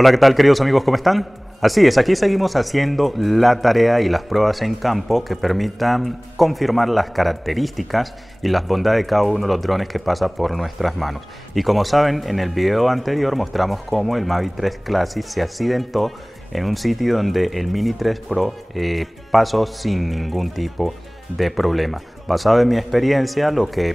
Hola, ¿qué tal queridos amigos? ¿Cómo están? Así es, aquí seguimos haciendo la tarea y las pruebas en campo que permitan confirmar las características y las bondades de cada uno de los drones que pasa por nuestras manos. Y como saben, en el video anterior mostramos cómo el Mavic 3 Classic se accidentó en un sitio donde el Mini 3 Pro eh, pasó sin ningún tipo de problema. Basado en mi experiencia, lo que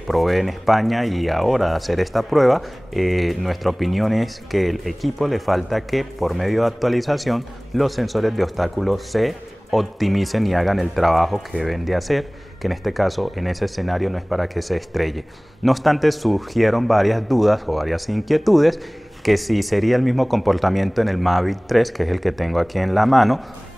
probé en España y ahora hacer esta prueba, eh, nuestra opinión es que el equipo le falta que por medio de actualización los sensores de obstáculos se optimicen y hagan el trabajo que deben de hacer, que en este caso en ese escenario no es para que se estrelle. No obstante, surgieron varias dudas o varias inquietudes que si sería el mismo comportamiento en el Mavic 3, que es el que tengo aquí en la mano,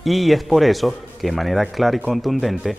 y es por eso que de manera clara y contundente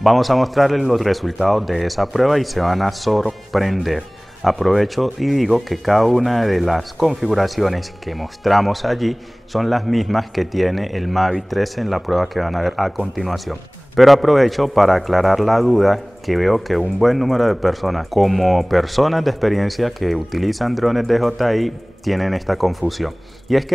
Vamos a mostrarles los resultados de esa prueba y se van a sorprender. Aprovecho y digo que cada una de las configuraciones que mostramos allí son las mismas que tiene el Mavic 3 en la prueba que van a ver a continuación. Pero aprovecho para aclarar la duda que veo que un buen número de personas, como personas de experiencia que utilizan drones de DJI, tienen esta confusión. Y es que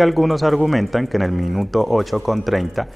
algunos argumentan que en el minuto 8,30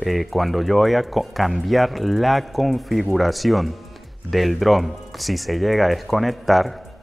eh, cuando yo voy a cambiar la configuración del dron, si se llega a desconectar,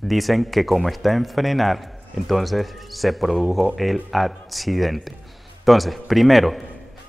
dicen que como está en frenar, entonces se produjo el accidente. Entonces, primero,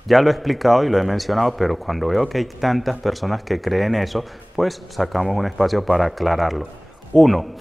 ya lo he explicado y lo he mencionado, pero cuando veo que hay tantas personas que creen eso, pues sacamos un espacio para aclararlo. Uno,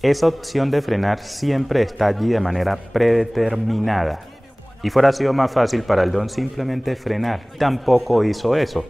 esa opción de frenar siempre está allí de manera predeterminada y fuera sido más fácil para el don simplemente frenar. Tampoco hizo eso.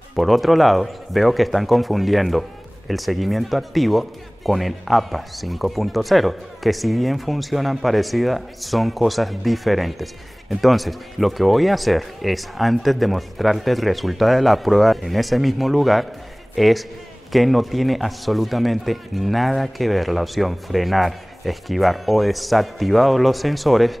Por otro lado, veo que están confundiendo el seguimiento activo con el APA 5.0, que si bien funcionan parecidas, son cosas diferentes. Entonces, lo que voy a hacer es, antes de mostrarte el resultado de la prueba en ese mismo lugar, es que no tiene absolutamente nada que ver la opción frenar esquivar o desactivado los sensores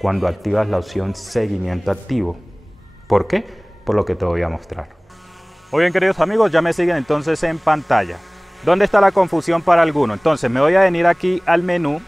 cuando activas la opción seguimiento activo. ¿Por qué? Por lo que te voy a mostrar. Muy bien queridos amigos, ya me siguen entonces en pantalla. ¿Dónde está la confusión para alguno? Entonces me voy a venir aquí al menú.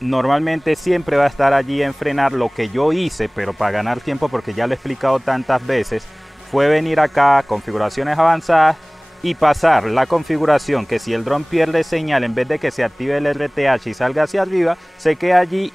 Normalmente siempre va a estar allí en frenar lo que yo hice, pero para ganar tiempo porque ya lo he explicado tantas veces, fue venir acá, configuraciones avanzadas, y pasar la configuración que si el dron pierde señal en vez de que se active el RTH y salga hacia arriba, se queda allí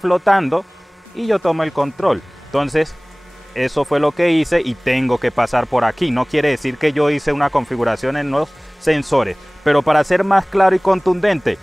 flotando y yo tomo el control. Entonces, eso fue lo que hice y tengo que pasar por aquí. No quiere decir que yo hice una configuración en los sensores, pero para ser más claro y contundente,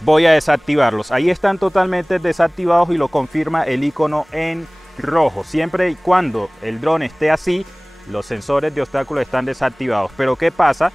voy a desactivarlos. Ahí están totalmente desactivados y lo confirma el icono en rojo. Siempre y cuando el dron esté así, los sensores de obstáculos están desactivados. Pero ¿qué pasa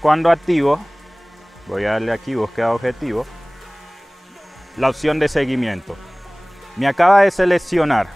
cuando activo? Voy a darle aquí búsqueda objetivo. La opción de seguimiento. Me acaba de seleccionar.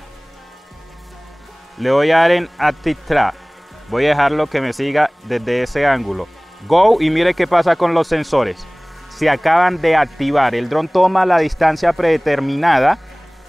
Le voy a dar en Active Track. Voy a dejarlo que me siga desde ese ángulo. Go y mire qué pasa con los sensores. Se acaban de activar. El dron toma la distancia predeterminada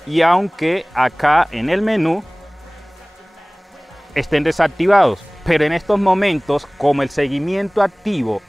y aunque acá en el menú estén desactivados. Pero en estos momentos, como el seguimiento activo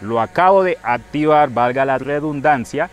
lo acabo de activar, valga la redundancia,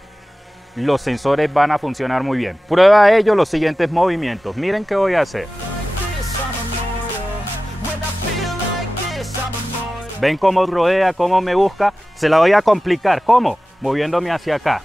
los sensores van a funcionar muy bien. Prueba de ello los siguientes movimientos. Miren qué voy a hacer. Ven cómo rodea, cómo me busca. Se la voy a complicar. ¿Cómo? Moviéndome hacia acá.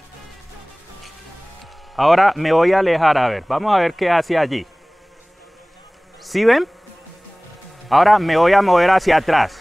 Ahora me voy a alejar. A ver, vamos a ver qué hace allí. ¿Sí ven? Ahora me voy a mover hacia atrás.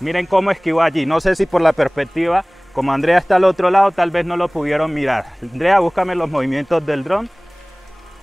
Miren cómo esquivo allí. No sé si por la perspectiva, como Andrea está al otro lado, tal vez no lo pudieron mirar. Andrea, búscame los movimientos del dron.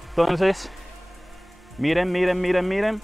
Entonces, miren, miren, miren, miren.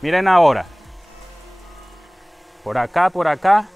Miren ahora. Por acá, por acá.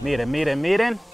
Miren, miren, miren.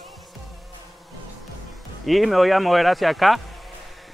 Y me voy a mover hacia acá.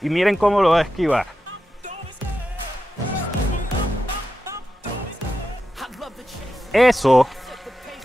Y miren cómo lo voy a esquivar. Eso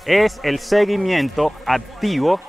es el seguimiento activo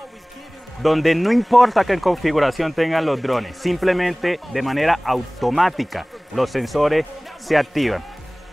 donde no importa qué configuración tengan los drones, simplemente de manera automática los sensores se activan.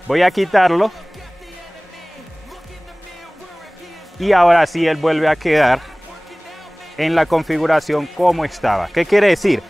Voy a quitarlo y ahora sí él vuelve a quedar en la configuración como estaba. ¿Qué quiere decir?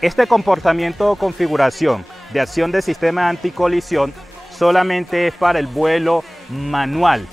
Este comportamiento o configuración de acción de sistema anticolisión solamente es para el vuelo manual.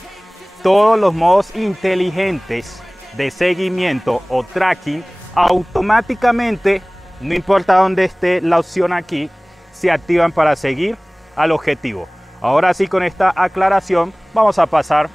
Todos los modos inteligentes de seguimiento o tracking automáticamente, no importa dónde esté la opción aquí, se activan para seguir al objetivo. Ahora sí, con esta aclaración, vamos a pasar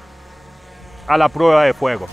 a la prueba de fuego.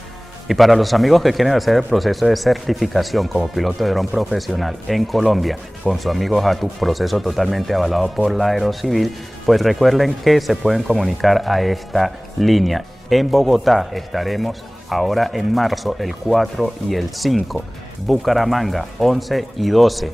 Y para los amigos que quieren hacer el proceso de certificación como piloto de dron profesional en Colombia con su amigo Hatu, proceso totalmente avalado por la Aerocivil, pues recuerden que se pueden comunicar a esta línea. En Bogotá estaremos ahora en marzo el 4 y el 5, Bucaramanga 11 y 12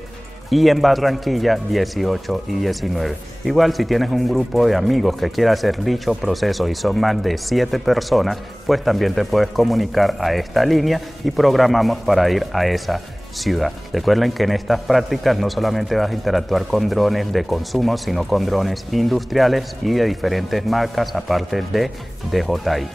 y en Barranquilla 18 y 19. Igual si tienes un grupo de amigos que quiera hacer dicho proceso y son más de 7 personas, pues también te puedes comunicar a esta línea y programamos para ir a esa ciudad. Recuerden que en estas prácticas no solamente vas a interactuar con drones de consumo, sino con drones industriales y de diferentes marcas aparte de DJI.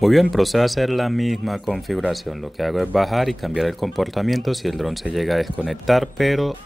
Muy bien, procedo a hacer la misma configuración. Lo que hago es bajar y cambiar el comportamiento si el dron se llega a desconectar, pero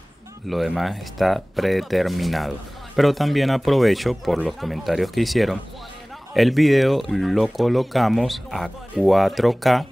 lo demás está predeterminado. Pero también aprovecho por los comentarios que hicieron. El video lo colocamos a 4K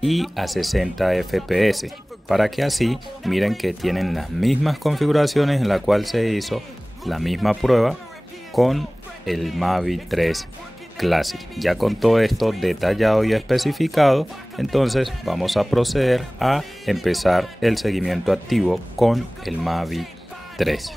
y a 60 FPS para que así miren que tienen las mismas configuraciones en la cual se hizo la misma prueba con el Mavi 3 Classic. Ya con todo esto detallado y especificado, entonces vamos a proceder a empezar el seguimiento activo con el Mavi 3.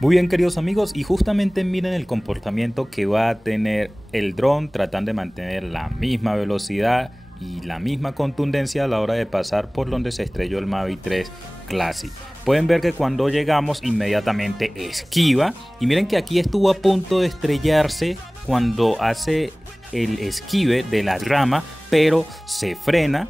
Muy bien queridos amigos y justamente miren el comportamiento que va a tener el dron tratando de mantener la misma velocidad y la misma contundencia a la hora de pasar por donde se estrelló el Mavi 3 Classic. Pueden ver que cuando llegamos inmediatamente esquiva y miren que aquí estuvo a punto de estrellarse cuando hace el esquive de la rama, pero se frena,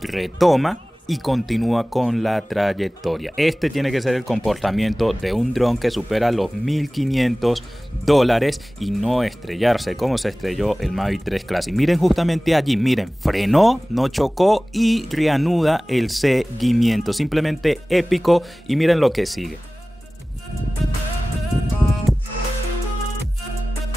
retoma y continúa con la trayectoria. Este tiene que ser el comportamiento de un dron que supera los 1500 dólares y no estrellarse como se estrelló el Mavic 3 Classic. Miren justamente allí, miren, frenó, no chocó y reanuda el seguimiento. Simplemente épico y miren lo que sigue.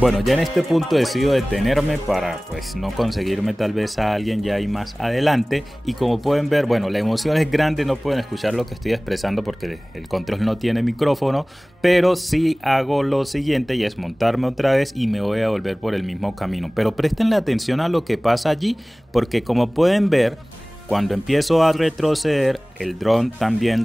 Bueno, ya en este punto decido detenerme para pues no conseguirme tal vez a alguien ya ahí más adelante y como pueden ver, bueno, la emoción es grande, no pueden escuchar lo que estoy expresando porque el control no tiene micrófono, pero sí hago lo siguiente y es montarme otra vez y me voy a volver por el mismo camino. Pero prestenle atención a lo que pasa allí porque como pueden ver, cuando empiezo a retroceder, el dron también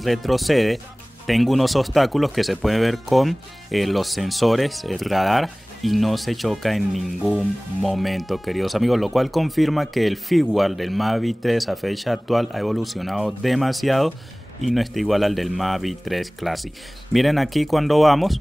retrocede. Tengo unos obstáculos que se pueden ver con eh, los sensores, el radar y no se choca en ningún momento, queridos amigos, lo cual confirma que el firmware del Mavi 3 a fecha actual ha evolucionado demasiado y no está igual al del Mavi 3 Classic. Miren aquí cuando vamos,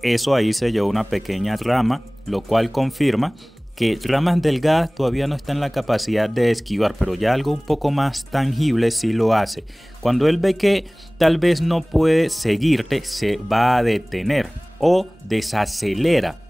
eso ahí se llevó una pequeña rama, lo cual confirma que ramas delgadas todavía no están en la capacidad de esquivar, pero ya algo un poco más tangible sí lo hace. Cuando él ve que tal vez no puede seguirte, se va a detener o desacelera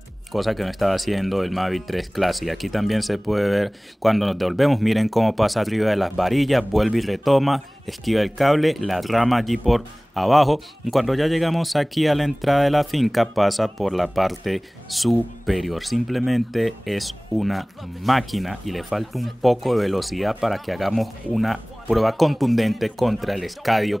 cosa que no estaba haciendo el Mavic 3 Classic. Aquí también se puede ver cuando nos devolvemos, miren cómo pasa arriba de las varillas, vuelve y retoma, esquiva el cable, la rama allí por abajo. Cuando ya llegamos aquí a la entrada de la finca pasa por la parte superior. Simplemente es una máquina y le falta un poco de velocidad para que hagamos una prueba contundente contra el Escadio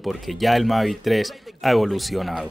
porque ya el Mavic 3 ha evolucionado.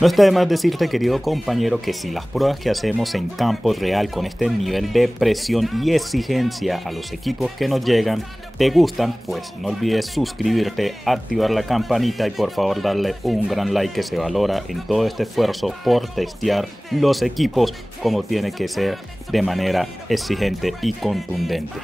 No está de más decirte, querido compañero, que si las pruebas que hacemos en campo real con este nivel de presión y exigencia a los equipos que nos llegan te gustan, pues no olvides suscribirte, activar la campanita y por favor darle un gran like que se valora en todo este esfuerzo por testear los equipos como tiene que ser de manera exigente y contundente.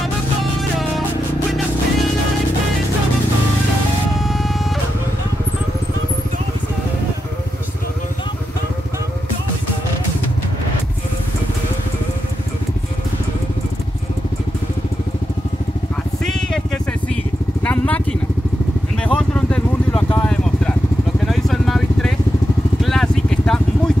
está muito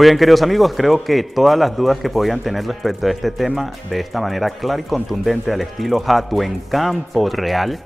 Muy bien, queridos amigos, creo que todas las dudas que podían tener respecto a este tema, de esta manera clara y contundente al estilo Hatu en campo real,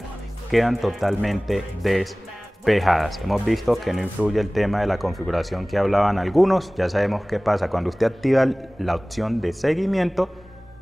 quedan totalmente despejadas. Hemos visto que no influye el tema de la configuración que hablaban algunos. Ya sabemos qué pasa cuando usted activa la opción de seguimiento,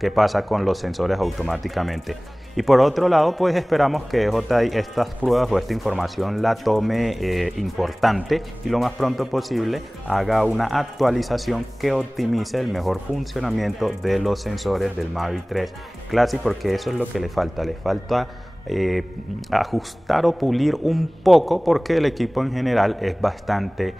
qué pasa con los sensores automáticamente. Y por otro lado, pues esperamos que DJI estas pruebas o esta información la tome eh, importante y lo más pronto posible haga una actualización que optimice el mejor funcionamiento de los sensores del Mavic 3 Classic porque eso es lo que le falta, le falta eh, ajustar o pulir un poco porque el equipo en general es bastante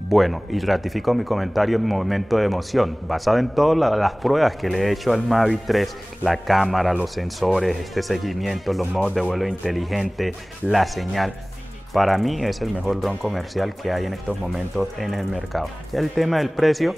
bueno, y ratifico mi comentario en momento de emoción, basado en todas las pruebas que le he hecho al Mavic 3, la cámara, los sensores, este seguimiento, los modos de vuelo inteligente, la señal. Para mí es el mejor dron comercial que hay en estos momentos en el mercado. Ya el tema del precio,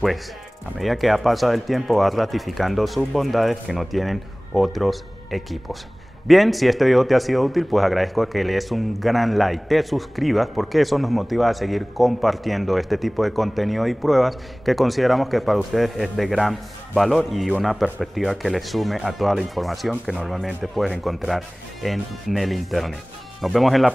pues a medida que ha pasado el tiempo va ratificando sus bondades que no tienen otros equipos. Bien, si este video te ha sido útil, pues agradezco que le des un gran like, te suscribas, porque eso nos motiva a seguir compartiendo este tipo de contenido y pruebas que consideramos que para ustedes es de gran valor y una perspectiva que les sume a toda la información que normalmente puedes encontrar en, el internet. Nos vemos en la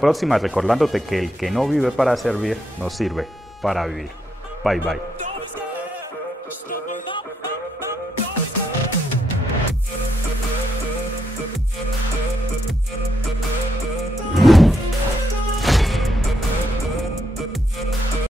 próxima, recordándote que el que no vive para servir, no sirve para vivir. Bye bye.